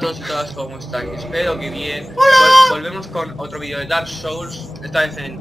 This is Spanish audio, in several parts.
a todos y todas, ¿cómo estáis? Espero que bien. Vol- volvemos con otro vídeo de Dark Souls, esta vez en,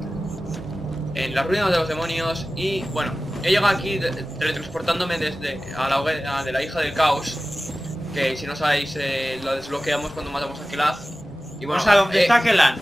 en las ruinas de los demonios. Y bueno, he llegado aquí teletransportándome desde a la hoguera de la hija del caos. Que si no sabéis, eh, lo desbloqueamos cuando matamos a Kelaz. Y bueno, o sea, ¿dónde eh, está Kelan?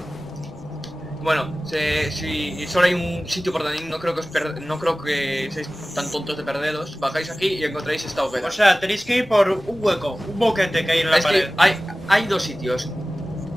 Bueno, se- si solo hay un sitio por donde ir, no creo que os per- no creo que seáis tan tontos de perderos. Bajáis aquí y encontraréis esta hoguera. O sea, tenéis que ir por un hueco, un boquete que hay en la Es pared. que hay, hay dos sitios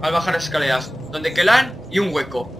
al bajar las escaleras, donde Kelan y un hueco.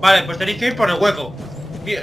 Vale, pues tenéis que ir por el hueco.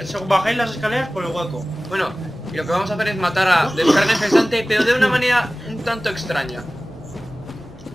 Según bajáis las escaleras por el hueco. Bueno, y lo que vamos a hacer es matar a descarga incesante, pero de una manera un tanto extraña.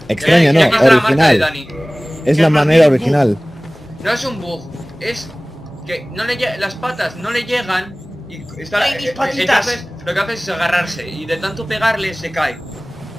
Extraño, Y no, aquí está la marca de original. Dani. Es ¿Qué la manera original. No es un bug, es que no le las patas no le llegan y está ¡Ay, mis eh, eh, patitas! entonces lo que hace es agarrarse y de tanto pegarle se cae.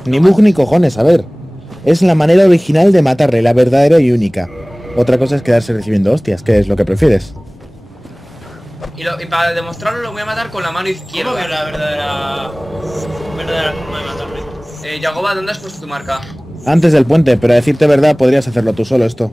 Ni bug ni cojones, a ver. Es la manera original de matarle, la verdadera y única. Otra cosa es quedarse recibiendo hostias, que es lo que prefieres. Y, lo- y para demostrarlo lo voy a matar con la mano ¿Cómo que izquierda. la verdadera... verdadera forma de matarme? Eh, Yagoba, ¿dónde has puesto tu marca? Antes del puente, pero a decirte verdad, podrías hacerlo tú solo esto.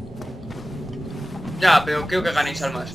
Ya, pero creo que ganéis almas.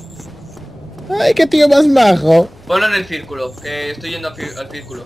¡Ay, qué tío más majo! Ponlo en el círculo, que estoy yendo al, cí- al círculo.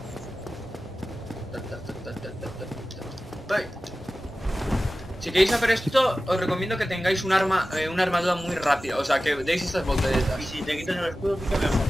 Si queréis hacer esto, os recomiendo que tengáis un arma, eh, una armadura muy rápida, o sea, que deis estas Y volteretas. si te quitas el escudo, ¿tú qué mejor?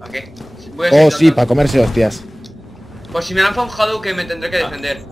¿A qué? Voy a seguir Oh, sí, para comerse hostias. Pues si me lanza un Hadouken me tendré que defender.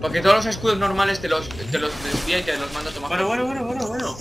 Porque todos los escudos normales te los, te los desvía y te los manda a tomar. Bueno, bueno, bueno, bueno, bueno.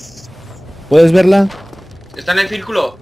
¿Puedes verla? ¿Está en el círculo?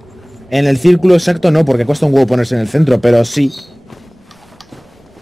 En el círculo exacto no, porque cuesta un huevo ponerse en el centro, pero sí.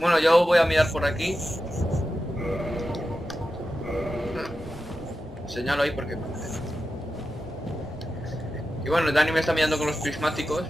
Bueno, yo voy a mirar por aquí. Señalo ahí porque... Y bueno, Dani me está mirando con los prismáticos.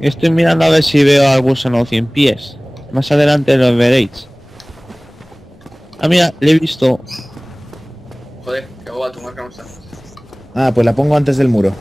Estoy mirando a ver si veo al gusano 100 pies. Más adelante lo veréis. Ah, mira, le he visto. Joder, que hago a tu marca no está. Ah, pues la pongo antes del muro.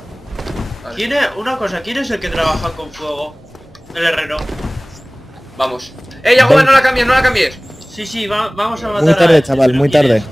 ¿Quién es, una cosa, ¿quién es el que trabaja con fuego? El herrero. Vamos. ¡Eh, Yagoba, no la cambies, no la cambies! Sí, sí, va- vamos a matar Muy tarde, chaval, muy ¿quién tarde. es?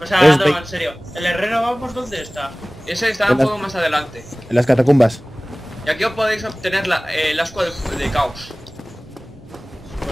O sea, Es no, de- en serio. ¿El herrero vamos dónde está? Ese está un Hola. poco más adelante. En las catacumbas. Y aquí os podéis obtener la, eh, el asco de, de caos.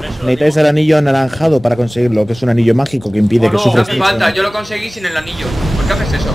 Necesitáis el anillo anaranjado para conseguirlo, que es un anillo mágico que impide Oh, que no, sufras No hace mucho. falta, yo lo conseguí sin el anillo. ¿Por qué haces eso?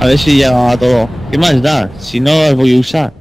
A ver si llega a todo. ¿Qué más da? Si no las voy a usar.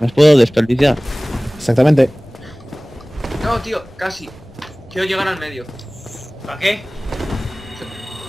Las puedo desperdiciar. Exactamente. No, tío, casi. Quiero llegar al medio. ¿Para qué?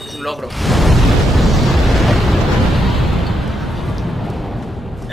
Es un logro.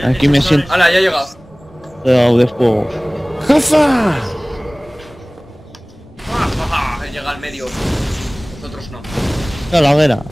Aquí me siento- ¡Hala, ya he llegado! Después. ¡Ah, llegado al medio. Vosotros no. No, la hoguera.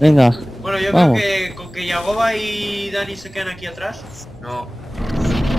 Venga. Bueno, yo Vamos. creo que con que Yagoba y Dani se quedan aquí atrás. No.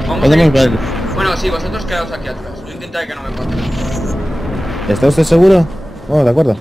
Vamos a Podemos ver. Bueno, sí, vosotros quedaos aquí atrás. Yo intentaré que no me maten. ¿Está usted seguro? Oh, de acuerdo.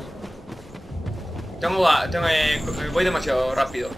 Tengo, a- tengo eh, voy demasiado rápido.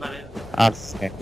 Vale. Ah, ok.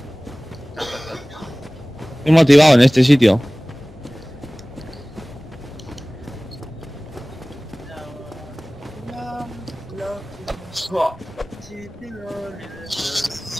Estoy motivado en este sitio.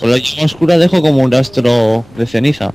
Por la llama oscura dejo como un rastro de ceniza.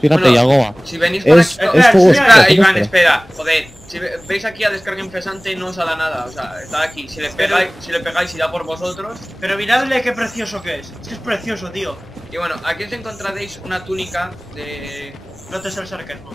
Fíjate, Bueno, Yagoba. Si venís para Es, aquí... es espera, fuego espera, Espera, Iván, espera. Joder, si ve- veis aquí a descarga incesante no os da nada. O sea, está aquí. Si le Pero- pegáis, si le pegáis y da por vosotros. Pero miradle qué precioso que es. Es que es precioso, tío. Y bueno, aquí os encontraréis una túnica de, No te el sarcasmo.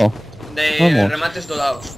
Oh, de Vamos. remates dorados.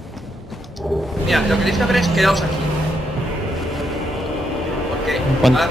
Mira, lo que tenéis que hacer es quedaos aquí. Porque... ¿Cuánto ah,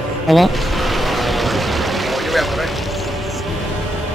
yo voy a correr.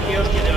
Dios, ¿quién te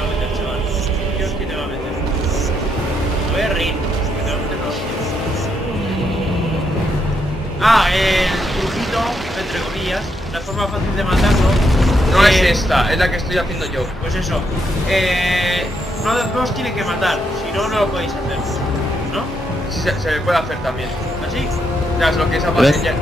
Ah, el trujito, entre comillas, la forma fácil de matarlo. No eh, es esta, es la que estoy haciendo yo. Pues eso. Eh, no, no os tiene que matar, si no, no lo podéis hacer. ¿No? Se, se le puede hacer también. ¿Así? Ya, es lo que es ya,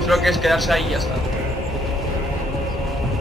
es lo que es quedarse ahí y ya está.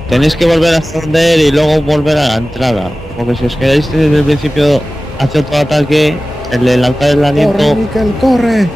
Tenéis que volver a esconder y luego volver a la entrada. Porque si os quedáis desde el principio hacia otro ataque, El de lanzar el ¡Corre, aliento. Corre! ¡Corre,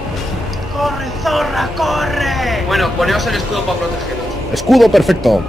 poneos el escudo para protegeros. ¡Escudo perfecto!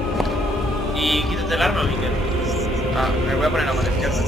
Y quítate el arma, Miguel. Ah, me voy a poner la mano izquierda.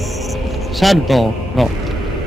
Salto. No.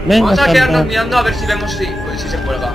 Venga, Vamos a quedarnos mirando a ver si vemos si, si se cuelga.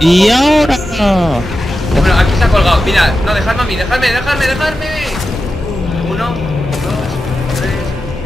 Y ahora. Bueno, aquí se ha colgado. Mira, no, dejadme a mí, dejadme, dejadme, dejadme. Uno, dos, tres,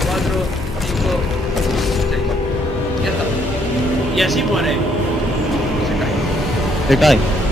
cuatro, cinco, seis. Ya está. Y así muere. Se cae. Se cae.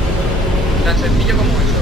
Tan sencillo como eso.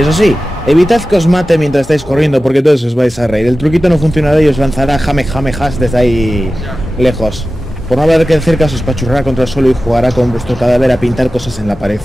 Eso sí, evitad que os mate mientras estáis corriendo porque todos os vais a reír. El truquito no funcionará y os lanzará jame jame has desde ahí Ya. lejos. Por no haber que cerca os pachurrará contra el suelo y jugará con vuestro cadáver a pintar cosas en la pared.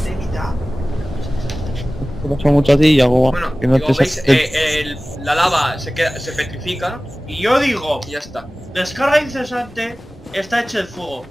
Te mucho a ti y hago Bueno, que no te veis, saques- eh, el- la lava se, queda, se petrifica Y yo digo, y ya está. descarga incesante está hecho de fuego.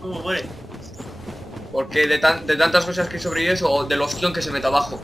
¿Cómo muere? Porque de, tan- de tantas cosas que sobrevives o del ostión que se mete abajo.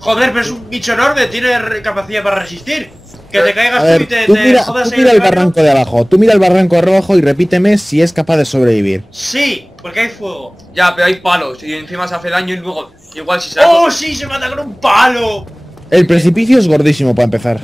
Joder, pero es un bicho enorme, tiene capacidad para resistir. Que te caigas A tú y ver, te, tú te mira, jodas tú ahí mira en el barranco de abajo, tú mira el barranco de abajo y repíteme si es capaz de sobrevivir. Sí, porque hay fuego. Ya, pero hay palos y encima se hace daño y luego igual si se ¡Oh, sí! ¡Se mata con un palo! El precipicio es gordísimo para empezar.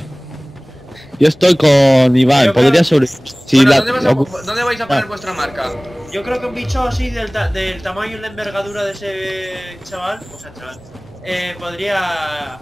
Yo estoy con Iván, podría sobrevivir. Si Bueno, la- ¿dónde, vas a, ocu- ¿dónde vais a poner Ah. vuestra marca? Yo creo que un bicho así del, ta- del tamaño y la envergadura de ese chaval, o sea, chaval, eh, podría...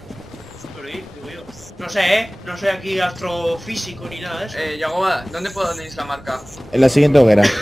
sobrevivir, digo yo. No sé, ¿eh? No soy aquí astrofísico ni nada de eso. Eh, Yagoba, ¿dónde ponéis la marca? En la siguiente hoguera.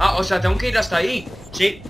Ah, o sea, tengo que ir hasta ahí. Sí.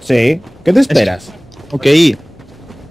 Sí. ¿Qué te esperas? Ok.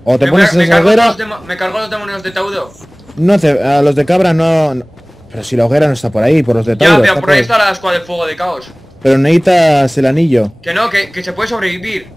O te me, pones en esa hoguera. me cargo los demonios de Taudo. No te, a los de cabra no, no- Pero si la hoguera no está por ahí, por los de Ya, Tauro. pero está por ahí está la escuadra del fuego de caos. Pero necesitas el anillo. Que no, que, que se puede sobrevivir.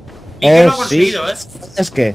Miguel lo ha Oh, sí. conseguido, ¿eh? Es que.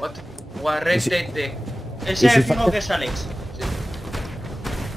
What? Guarretete. Ese ¿Y si fijo fa- que es Alex. Sí.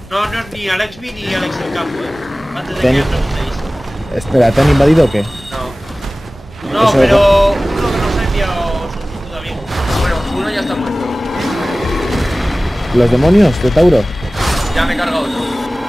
No, no es ni Alex B ni Alex el campo, ¿eh? Antes de que preguntéis. Espera, ¿te han invadido o qué? No. No, Eso- pero uno que nos ha enviado solicitud amigo. Bueno, uno ya está muerto. ¿Los demonios de Tauro? Ya me he cargado otro.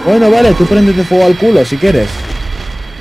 Bueno, vale, tú préndete fuego al culo si quieres.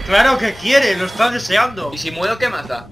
Claro que quiere, lo está deseando. ¿Y si muero qué más da?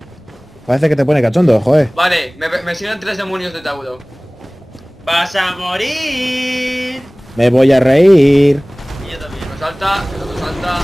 Parece que te pone cachondo, joder. Vale, me, me siguen tres demonios de Taudo. Vas a morir. Me voy a reír. Y yo también. Uno salta, el otro salta.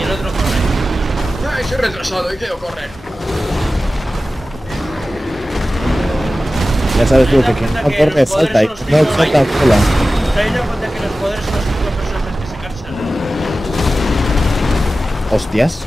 Y el otro corre. Ay, soy retrasado y quiero correr. Ya sabes tú que quien no corre salta y no salta sola. ¿Te habéis dado cuenta que los poderes son los cinco personajes que se cansan? Hostias.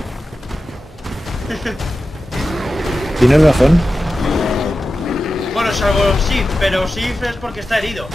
Tienes razón. Bueno, salvo Sif, pero Sif es porque está herido.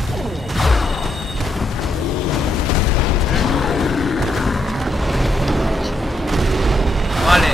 Vale.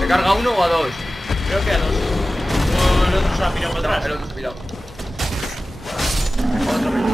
¿Se carga uno o a dos? Creo que a dos. El otro se ha pirado para atrás. el otro espirado. Otro menos.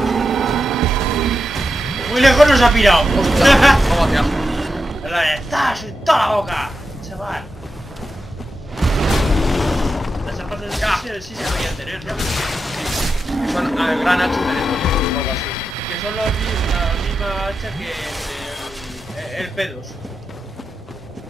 Muy lejos nos ha pirado. Vamos hacia abajo. Estás en toda la boca, chaval. Las zapatas de sí, sí se deberían tener, ¿no? Son al gran hacha así. Que son los la misma hacha que el, el P2.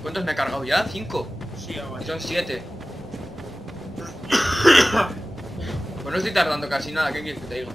¿Cuántos me he cargado ya? ¿Cinco? Sí, algo Y son siete. Pues no estoy tardando casi nada, ¿qué quieres que te diga?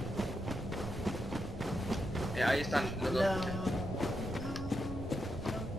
Eh, ahí están los dos.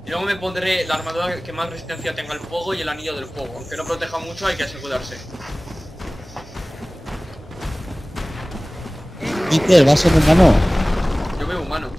Y luego me pondré la armadura que más resistencia tenga al fuego y el anillo del fuego. Aunque no proteja mucho hay que asegurarse. Miquel, vas a humano. Yo veo humano.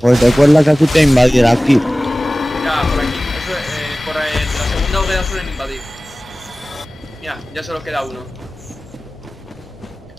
Pues recuerda que aquí te invadirá aquí. Ya, por aquí. Eso, eh, por eh, la segunda hoguera suelen invadir. Ya solo queda uno.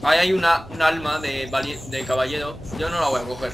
Ahí hay una, un alma de, de caballero. Yo no la voy a coger.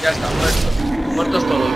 Ya está, muertos. Muertos todos.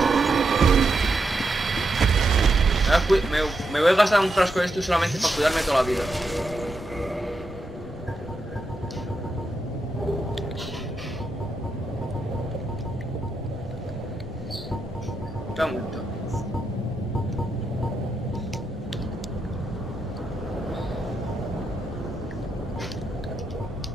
Me voy a gastar un frasco de esto solamente para cuidarme toda la vida.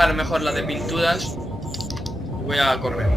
Dejar mejor la de pinturas. Y voy a correr.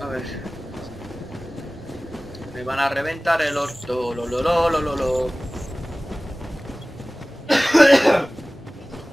A ver. Me van a reventar el orto. Lo, lo, lo, lo, lo, lo.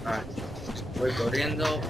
A ver. Voy corriendo.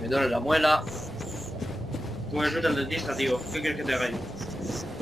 Me duele la muela. Pues vete al dentista, tío. ¿Qué quieres que te haga yo?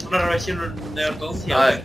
Una revisión de ortodoncia. A ver.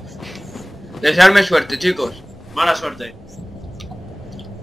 Desearme suerte, chicos. Mala suerte.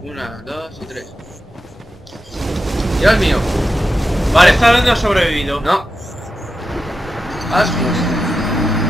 Una, dos y tres. Dios mío. Vale. Esta vez no ha sobrevivido. No. Ascos.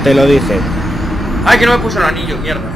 Te lo dije. Ay, que no me puso el anillo, mierda.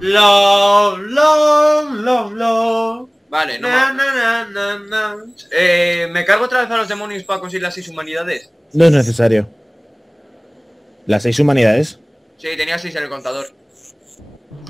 Love, love, love, love. Vale, no. Na, ma- na, na, na, na. Eh, ¿Me cargo otra vez a los demonios para conseguir las seis humanidades? No es necesario. Las seis humanidades. Sí, tenía seis en el contador.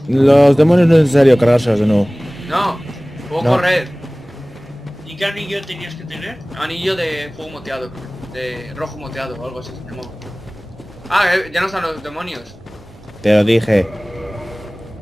Los demonios no es necesario cargárselos de nuevo. No, puedo No. correr. ¿Y qué anillo tenías que tener? Anillo de fuego moteado. De rojo moteado o algo así llamaba. Ah, eh, ya no están los demonios. Te lo dije.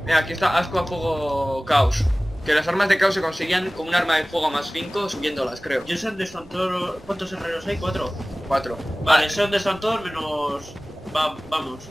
Mira, aquí está asco a fuego caos. Que las armas de caos se conseguían con un arma de fuego más 5 subiéndolas, creo. Yo sé dónde están todos. ¿Cuántos herreros hay? ¿Cuatro? 4. Vale, sé dónde están todos menos... Va- vamos.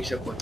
Y se fue.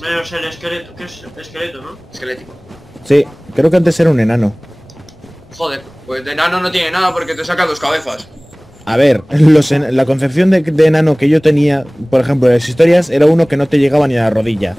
Menos el esqueleto, que es esqueleto, ¿no? Esquelético. Sí, creo que antes era un enano. Joder, pues de enano no tiene nada porque te saca dos cabezas. A ver, los en- la concepción de, de enano que yo tenía, por ejemplo, en las historias, era uno que no te llegaba ni a la rodilla.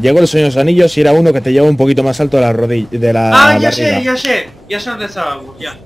Llegó el sueño de los anillos y era uno que te llevaba un poquito más alto de la rodilla, de la Ah, ya barriga. sé, ya sé. Ya sé dónde estábamos, ya.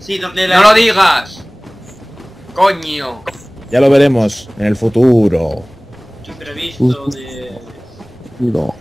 Sí, donde la... ¡No lo digas! ¡Coño! Ya lo veremos en el futuro. Imprevisto de... No.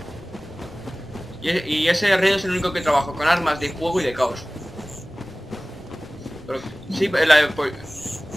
Y, ese herrero es el único que trabaja con armas de fuego y de caos. Pero sí, la- pues,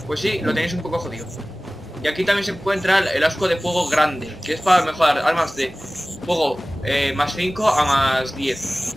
pues sí, lo tenéis un poco jodido. Y aquí también se encuentra el, el asco de fuego grande, que es para mejorar armas de fuego eh, más 5 a más 10.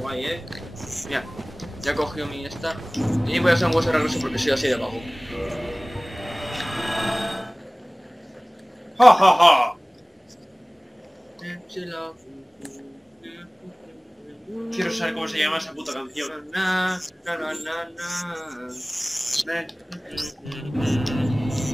Guay, eh. Mira, ya cogió mi esta. Y voy a hacer un hueso regreso porque soy así de vago. ¡Ja, ja, ja! Quiero saber cómo se llama esa puta canción.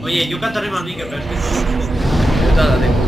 Oye, yo cantaré más que pero es que... Putada de-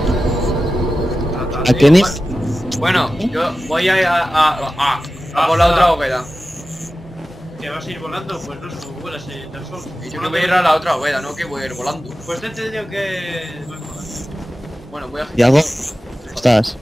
¿A Bueno, yo voy a, a, a, a, a por la Ah, otra ah. hoguera. ¿Que vas a ir volando? Pues no, como vuelas en. Y yo que voy a ir a la otra hoguera, no que voy a ir volando. Pues te he entendido que... Bueno, voy a... ¿Y algo? Estás.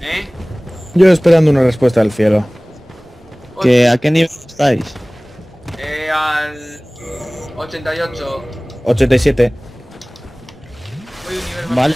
¿Eh? Yo esperando una respuesta del cielo. ¿Que ¿A qué nivel estáis? Eh, al 88. 87. Voy un nivel más. Vale.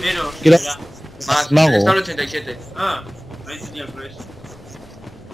Menos. Quiero-. Más, Mago. está al 87. Ah, ahí tenía el revés.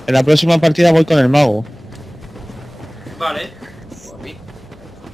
En la próxima partida voy con el mago. Vale. Por mí.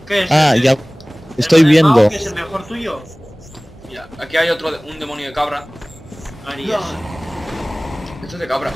¿Qué es? Ah, ¿El- ya. Estoy mago viendo. que es el mejor tuyo? Mira, aquí hay otro, un demonio de cabra. Aries. Esto es de cabra.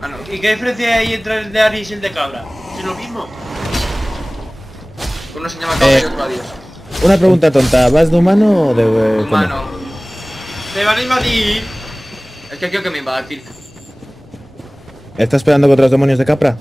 Ah, no. ¿Y qué diferencia hay entre el de Aries y el de Cabra? ¿Es lo mismo? Uno se llama cabra Eh. y otro adiós. Una pregunta tonta, ¿vas de humano o de... eh, cómo? Humano. ¡Te van a invadir! Es que quiero que me invada Kirk. ¿Estás esperando contra los demonios de Capra?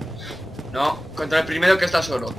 No, contra el primero que está solo.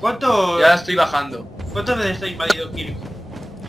¿Cuánto... Ya estoy bajando. ¿Cuántas veces te ha invadido Kirk?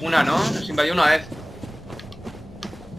Una, ¿no? Nos invadió una vez.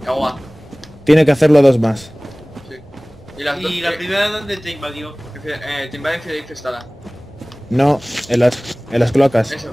Agua. Tiene que hacerlo dos más. Sí. Y las dos... ¿Y la primera dónde te invadió? eh, te invaden ciudad infestada. No, en las, en las cloacas. Eso.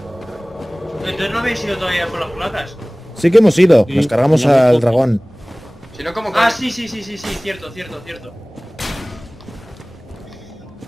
Entonces no habéis ido todavía por las placas. Sí que hemos ido. Sí, Nos cargamos al dragón. Si no, como Ah, sí, sí, sí, sí, sí, cierto, cierto, cierto.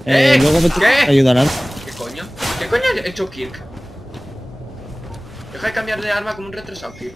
Eh, ¿Eh? luego me ¿Qué? ayudarán. ¿Qué coño? ¿Qué coño ha hecho Kirk? Deja de cambiar de arma como un retrasado, Kirk.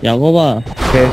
Y algo va. ¿Qué?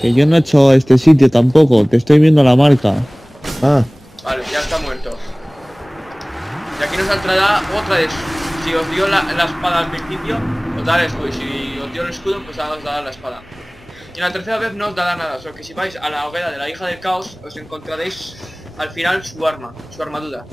Que yo no he hecho este sitio tampoco. Te estoy viendo la marca. Ah, Vale, ya está muerto. Y aquí nos saldrá otra de si os dio la, la espada al principio, os da el escudo. Y si os dio el escudo, pues os dará la espada. Y la tercera vez no os dará nada, solo que si vais a la hoguera de la hija del caos, os encontraréis al final su arma, su armadura.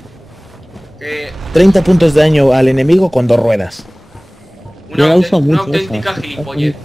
Que 30 puntos de daño al enemigo con dos ruedas. Una, Yo la uso una mucho auténtica esa. gilipollez.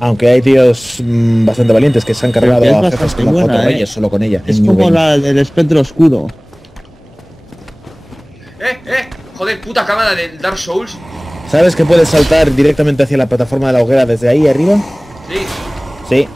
Aunque hay tíos mm, bastante valientes que se han cargado a jefes como buena, Foto ¿eh? Reyes solo con ella. Es como la del espectro oscuro. ¡Eh, eh! Joder, puta cámara del Dark Souls. ¿Sabes que puedes saltar directamente hacia la plataforma de la hoguera desde ahí arriba? Sí. Sí.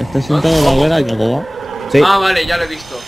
Está sentado en la hoguera y va. Sí. Ah, vale, ya lo he visto.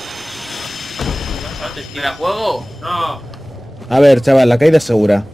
¿Me la juego? No, A ver, chaval, la caída es segura.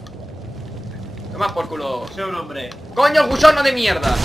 Toma por culo. sea un hombre. ¡Coño, el gusano de mierda!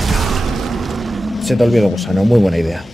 Se te olvidó, gusano. Muy buena idea.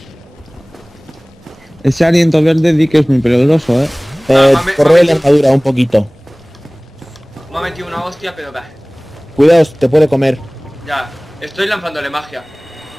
Ese aliento verde di que es muy peligroso, eh. Eh, mame- corroe la armadura un poquito. Me ha metido una hostia, pero va. Cuidado, te puede comer. Ya. Estoy lanzándole magia.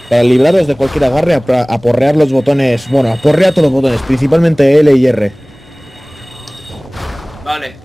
Para libraros de cualquier agarre, aporrear los botones... Bueno, aporrea todos los botones, principalmente L y R. Vale.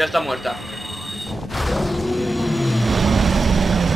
Ya está muerta.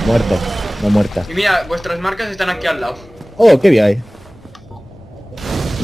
Muerto. No muerta. Y mira, vuestras marcas están aquí al lado. Oh, qué bien.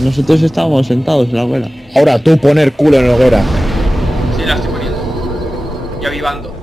Nosotros estábamos sentados en la hoguera. Ahora tú poner culo en la hoguera. Sí, la estoy poniendo. Y avivando.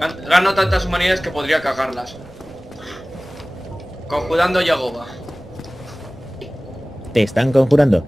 Gan- Gano tantas humanidades que podría cagarlas. Conjurando Yagoba. Te están conjurando.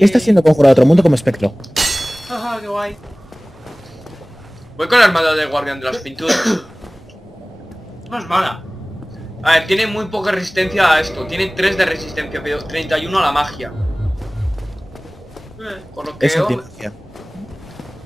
Está siendo conjurado a otro mundo como espectro. Ajá, qué guay. Voy con la armada de guardián de las pinturas. No es mala. A ver, tiene muy poca resistencia a esto. Tiene 3 de resistencia, pero 31 a la magia. Eh, Por lo que... Es antimagia.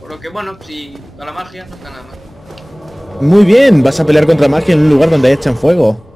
por lo que, bueno, si a la magia no está nada mal. Muy bien, vas a pelear contra magia en un lugar donde echan fuego.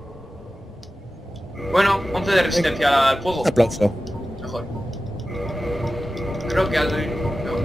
Bueno, 11 de resistencia al fuego. Un aplauso. Creo que Alduin... No.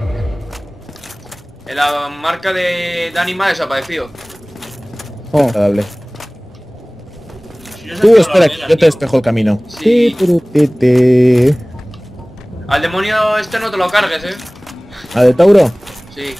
En La marca de, de Anima ha desaparecido. Oh, Tú espera, yo te despejo el camino. Sí. Al demonio este no te lo cargues, eh. ¿A de Tauro? Sí.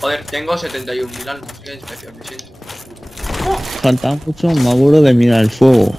Joder, tengo 71.000 almas. Qué especial, me siento. Falta mucho, me aburro de mirar el fuego.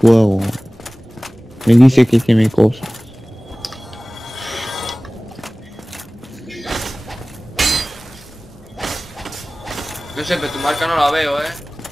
Fuego. Me dice que queme cosas. No sé, pero tu marca no la veo, eh.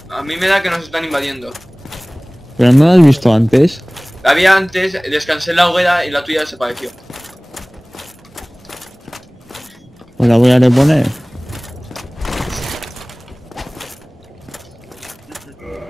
A mí me da que nos están invadiendo. Pero no lo has visto antes. La había antes, descansé en la hoguera y la tuya desapareció. Pues la voy a reponer.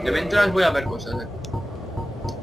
De mientras voy a ver cosas, eh.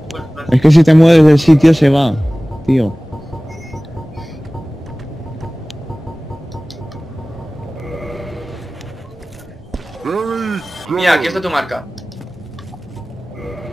Pues, no. Es que si te mueves del sitio se va, tío. Mira, aquí está tu marca.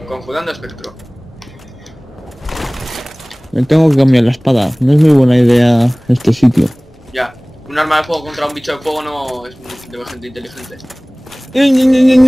Conjurando espectro. Me tengo que cambiar la espada. No es muy buena idea este sitio. Ya. Un arma de fuego contra un bicho de fuego no es de gente inteligente.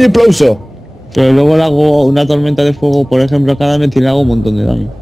Aplauso. Pero luego le hago una tormenta de fuego, por ejemplo, cada vez y le hago un montón de daño.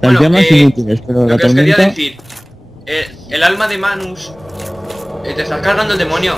Las Bueno, llamas eh, inútiles, pero Lo la que os quería tormenta... decir, eh, el alma de Manus, eh, te estás cargando el demonio.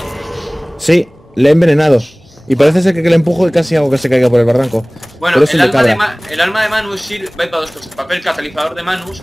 Sí, le he envenenado. Y parece ser que, le empujo y casi hago que se caiga por el barranco. Bueno, el alma, de el alma de Manus sirve para dos cosas. Papel catalizador de Manus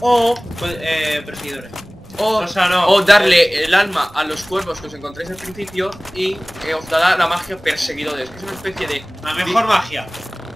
O, pues, eh, perseguidores. O, O sea, no. o darle el alma a los cuervos que os encontréis al principio y eh, os dará la magia perseguidores. que Es una especie de... La mejor magia.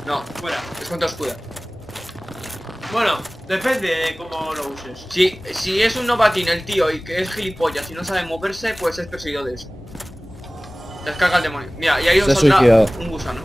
No, Fuera. es contra oscura. Bueno, depende de cómo lo uses. Si, si es un novatín el tío y que es gilipollas y no sabe moverse, pues es perseguidores. Descarga el demonio. Mira, y ahí os saldrá un gusano.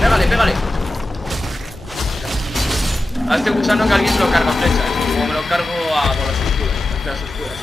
Pégale, pégale. A este gusano que alguien se lo carga flechas. Como me lo cargo a bolas oscuras. a flechas oscuras.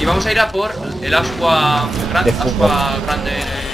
Y vamos a ir a por el ascua, gran- De fuego. ascua grande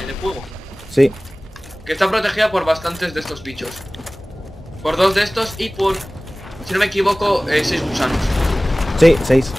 de, fuego. Sí. Que está protegida por bastantes de estos bichos. Por dos de estos y por, si no me equivoco, eh, seis gusanos. Sí, seis.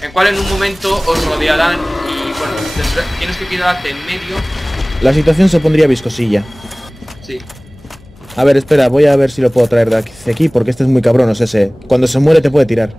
En cual en un momento os rodearán y bueno, tienes que quedarte en medio. La situación se pondría viscosilla. Sí. A ver, espera, voy a ver si lo puedo traer de aquí, de aquí porque este es muy cabrón, es ese. Cuando se muere te puede tirar.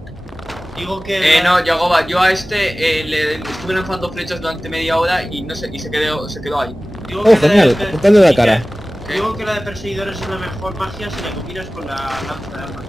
Digo que... Eh, no, Yagoba, yo a este eh, le estuve lanzando flechas durante media hora y no sé, y se quedó, se quedó ahí. Digo Oh, que la genial, de- apuntando la que- cara. Digo que la de perseguidores es la mejor magia si la combinas con la lanza de arma.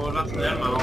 O lanza de arma, o...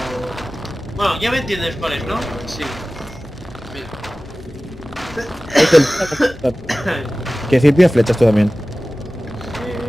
Bueno, ya me entiendes cuál es, ¿no? Sí. Mira. Que decir, pilla flechas tú también.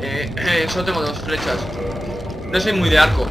Eh, eh, solo tengo dos flechas. No soy muy de arco.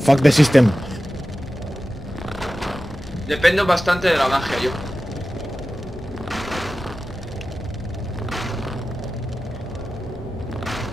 Fuck the system. Dependo bastante de la magia yo.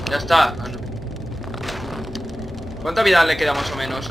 Ya está. Ah, no. ¿Cuánta vida le queda más o menos?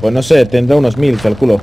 Pues no sé, tendrá unos mil, calculo.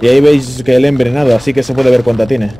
Y ahí veis que él ha envenenado, así que se puede ver cuánta tiene.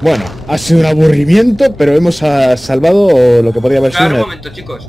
Bueno, ha sido un aburrimiento, pero hemos ah, salvado lo que podría haber sido Claro, un momento, chicos.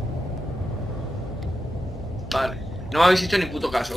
Vale. No me habéis hecho ni puto caso.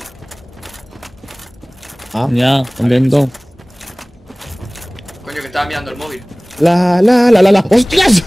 Ah. Ya, contento. Coño, que estaba mirando el móvil. La, la, la, la, la. ¡Hostias!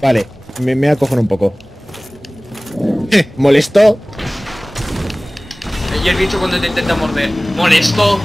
Vale, me, me acojan un poco. ¿Molesto? Y el bicho cuando te intenta morder. ¡Molesto!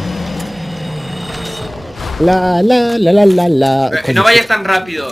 La, la, la, la, la, la. Eh, no vayas tan rápido.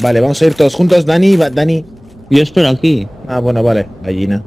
Vale, vamos a ir todos juntos. Dani, va- Dani. Yo espero aquí. Ah, bueno, vale. Gallina.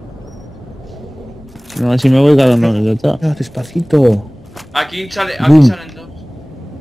No, si me voy cada uno de detrás. Ah, despacito. Aquí sale, aquí Boom. salen dos.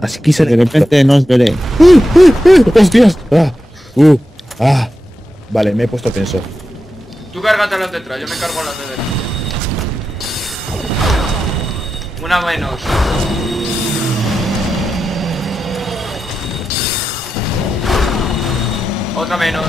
Así se De repente no os veré. ¡Hostias! Ah, uh, ah. Vale, me he puesto tenso. Tú cárgate las detrás, yo me cargo las de detrás. Una menos. Otra menos.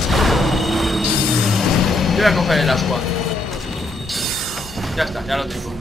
Yo voy a coger el ascua. Ya está, ya lo tengo.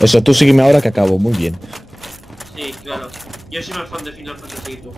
Eso, tú sígueme ahora que acabo. Muy bien. Sí, claro. Yo soy más fan de Final Fantasy que tú.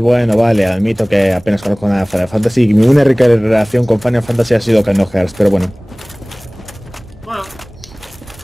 Bueno, vale, admito que apenas conozco nada de Final Fantasy y mi única relación con Final Fantasy ha sido Kingdom Hearts, pero bueno. Bueno.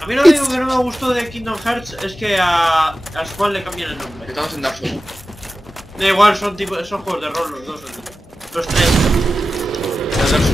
A mí lo único que no me gustó de Kingdom Hearts es que a, a Squall le cambian el nombre. Da igual, son tipo, son juegos de rol los dos. Los tres. Souls.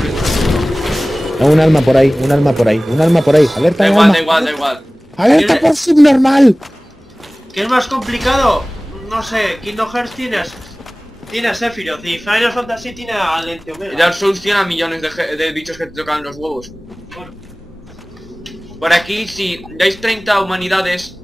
Ah, Un alma por ahí, un alma por ahí, un alma por ahí. Alerta Da igual, alma. da igual, da igual. Alerta por subnormal. ¿Qué es más complicado? No sé, Kingdom Hearts tiene a, tiene a Sephiroth y Final Fantasy tiene a Lente Omega. Dark Souls tiene a millones de, de bichos que te tocan los huevos. Bueno, Por aquí, si dais 30 humanidades,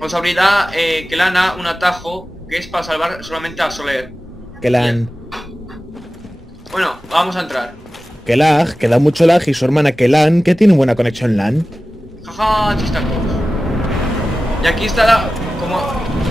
os abrirá eh, Kelana un atajo que es para salvar solamente a Soler. Que lan. Bueno, vamos a entrar. Que lag, que da mucho lag y su hermana Kelan, que tiene buena conexión LAN. Jaja, chistacos. Y aquí está la, como,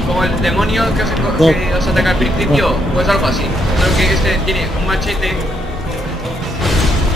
como el demonio que os, No. que ataca al principio, pues algo así. Solo que este tiene un machete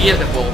y es de fuego.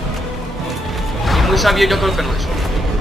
Y muy sabio yo creo que no es.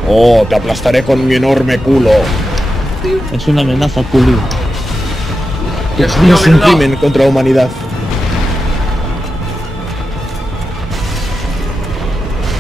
Oh, te aplastaré con mi enorme culo. Es una amenaza, Culi. Dios No mío, es un crimen contra la humanidad.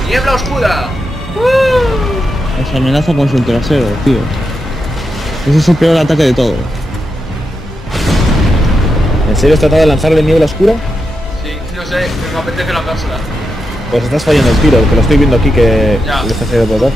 ¡Niebla oscura! Es amenaza con su trasero, tío. Ese es el peor ataque de todo. ¿En serio has tratado de lanzarle niebla oscura? Sí, no sé, me apetece lanzársela. Pues estás fallando el tiro, que lo estoy viendo aquí que Ya. le estás haciendo por. Joder.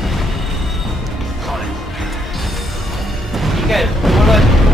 Miguel, ¿cómo lo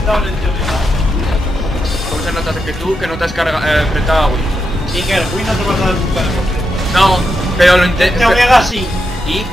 has enfrentado a Lente Omega? ¿Cómo se nota que tú que no te has carga, eh, enfrentado a Wii? Miguel, Wii no te va a dar nunca el. No, pero lo intento. Omega sí. ¿Y?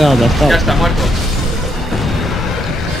Aplastado. Ya está muerto.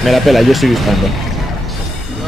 Me la pela, yo estoy disparando.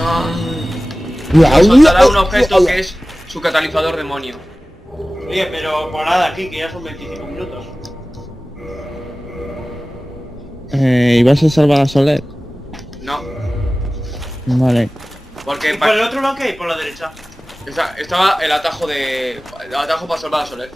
Ah, Nos soltará un objeto que es su catalizador demonio. Oye, pero parada aquí, que ya son 25 minutos. Eh, ¿Y vas a salvar a Soler? No, Vale. porque ¿Y pa- por el otro lado qué hay? Por la derecha. esta- estaba el atajo de. El atajo para salvar a Soler.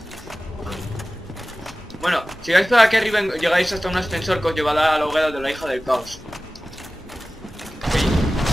Bueno, si vais por aquí arriba llegáis hasta un ascensor que os llevará a la hoguera de la hija del caos.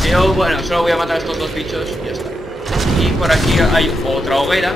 Yo, bueno, solo voy a matar a estos dos bichos y ya está. Y por aquí hay otra hoguera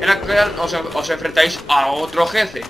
en la que os, os enfrentáis a otro jefe,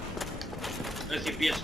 El cien pies.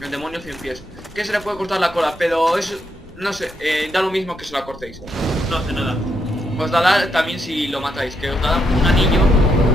el demonio cien pies, que se le puede cortar la cola, pero es, no sé, eh, da lo mismo que se la cortéis. No hace nada. Os dará también si lo matáis, que os dará un anillo,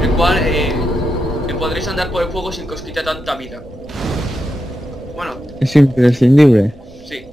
el cual eh, podréis andar por el fuego sin que os quite tanta vida. Bueno, Es imprescindible. sí.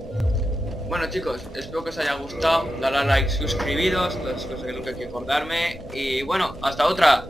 Bueno chicos, espero que os haya gustado, darle a like, suscribiros, todas esas cosas que nunca hay que acordarme. Y bueno, hasta otra.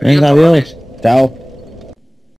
Venga, adiós. Chao.